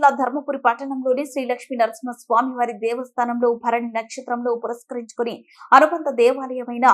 జిల్లా ధర్మపురి పట్టణంలోని శ్రీ లక్ష్మీ నరసింహ స్వామి వారి దేవస్థానంలో భరణి నక్షత్రంలో పురస్కరించుకుని అనుబంధ దేవాలయమైన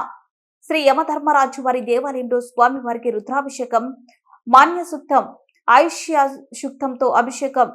శ్రీ యమధర్మరాజు వారి దేవాలయంలో స్వామి వారికి రుద్రాభిషేకం మాన్య సుక్తం ఆయుష్య సుక్తంతో అభిషేకం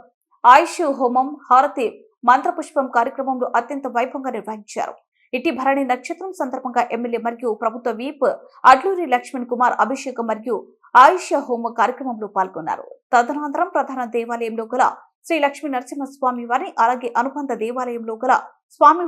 ఆయుష్ హోమం హారతి మంత్రపుష్పం కార్యక్రమంలో అత్యంత వైభవంగా నిర్వహించారు. ఇటీ భరణి నక్షత్రం సందర్భంగా ఎమ్మెల్యే మరియు ప్రభుత్వ వీప్ అడ్లూరి లక్ష్మణ్ కుమార్ అభిషేకం మరియు ఆయుష్య హోమ కార్యక్రమంలో పాల్గొన్నారు. తదనంతరం ప్రధాన దేవాలయంలో గల శ్రీ లక్ష్మీ నరసింహస్వామి వారిని అలాగే అనుబంధ దేవాలయంలో గల స్వామి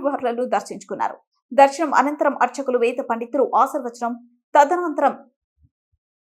దర్శించుకున్నారు. దర్శనం అనంతరం అర్చకులు వేద పండితులు ఆశీర్వచనం తదనంతరం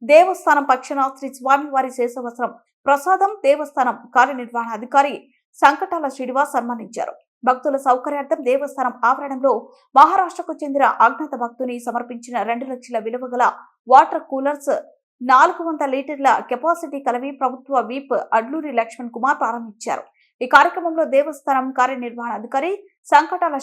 దేవస్థానం పక్షాన శ్రీ స్వామివారి శేషవసరం ప్రసాదం దేవస్థానం కార్యనిర్వహణ అధికారి సంకటాల శ్రీనివాస్ సన్మానించారు. భక్తుల సౌకర్యార్థం దేవస్థానం ఆవరణంలో మహారాష్ట్రకు చెందిన అజ్ఞాత భక్తుని సమర్పించిన రెండు లక్షల విలువ గల వాటర్ కూలర్స్ నాలుగు వందల లీటర్ల కెపాసిటీ కలవి ప్రభుత్వ వీప్ అడ్లూరి లక్ష్మణ్ కుమార్ ప్రారంభించారు. ఈ కార్యక్రమంలో దేవస్థానం కార్యనిర్వహణ అధికారి Sankatala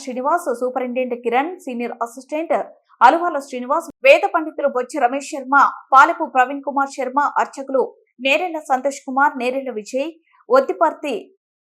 Srinivas superintendent Kiran senior assistant Aluvala Srinivas వేద పండితులు బొచ్చ రమేష్ శర్మ పాలపు ప్రవీణ్ కుమార్ శర్మ అర్చకులు నేరెళ్ళ సంతోష్ కుమార్ నేరెళ్ళ విజయ్ ఒత్తిపర్తి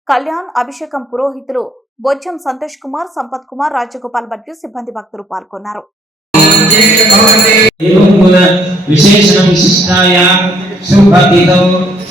కళ్యాణ్ అభిషేకం పురోహితులు బొజ్జం సంతోష్ కుమార్ సంపత్ కుమార్ రాజగోపాల్ మరియు సిబ్బంది భక్తులు పాల్గొన్నారు. విశేషణం విశిష్టాయా శుభతితో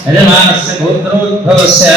యజమానస్య గోత్రోద్భవస్య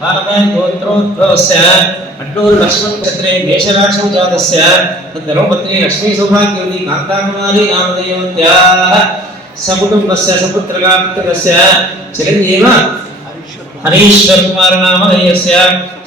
పాలకాని గోత్రోద్భవస్య అడ్డూరు లక్ష్మణక్షత్రే మేషరాశౌ జాతస్య తద్రౌపత్రి లక్ష్మీ సౌభాగ్యవతి కాంతాకుమారి నామదేవత్యా సకుటుంబస్య సపుత్రకాపుత్రస్య చిరంజీవ హరీశ్వర కుమార నామధేయస్య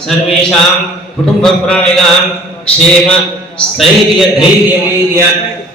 సర్వేషాం కుటుంబ ప్రాణినాం క్షేమ స్థైర్య ధైర్య వీర్య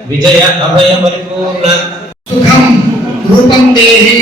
విజయ అభయ పరిపూర్ణ रूपम देहि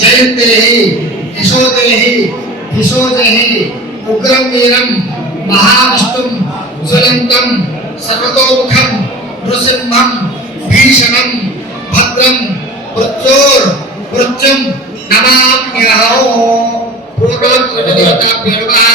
जयतेहि यशो देहि दिशो देहि उग्रम वीरम महाविष्णुम ज्वलंतम सर्वतोमुखम नृसिंहम भीषणम भद्रम मृत्योर मृत्युम नमाम्यहो। पूर्णोत्तरदेवताभ्यो नमः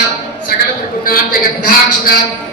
सकल त्रिपुणार्थ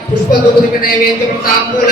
पुष्पगोधुम नैवेद्यम तांबूल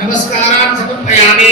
नमस्कारान् समर्पयामि।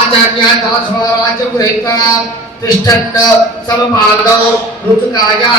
आचार्य दासवाराज पुरहिता तिष्ठन् समपादौ ऋतुकायः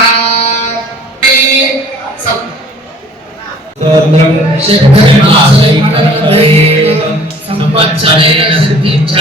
संवत्सरेण सिद्धिं च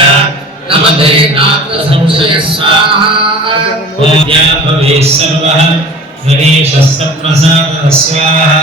नमते नात्र संशयस्वाहा भवेत् सर्वः। गणेशः स्वाहा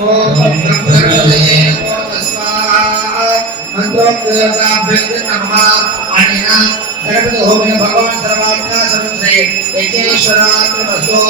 ॐ ब्रह्मणे स्वाहा मन्त्रों देवताभ्यो नमः। अनेन गणपति होमे भगवान् सर्वात्मा समन्वये एकेश्वरात्मस्तो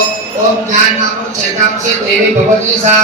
ॐ ज्ञानामो चेतांसे देवी भगवती सा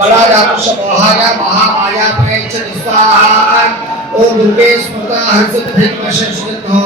बलादापुष मोहाय महामाया प्रयच्छ स्वाहा ॐ दुर्गे स्मृता हर्षित भीष्मशंसिद्धो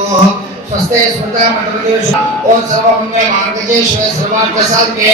स्वस्ते स्मृता मठमदेश ॐ सर्वमंगल मार्गजे शिव सर्वार्थ साधके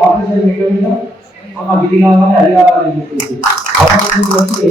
ఆపరేషన్ చేయడంలో మా విధి కావాలి అది కావాలని చెప్పేసి అవసరం వచ్చి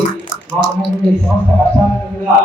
మా ఉన్నటువంటి సంస్థ కష్టాలను కూడా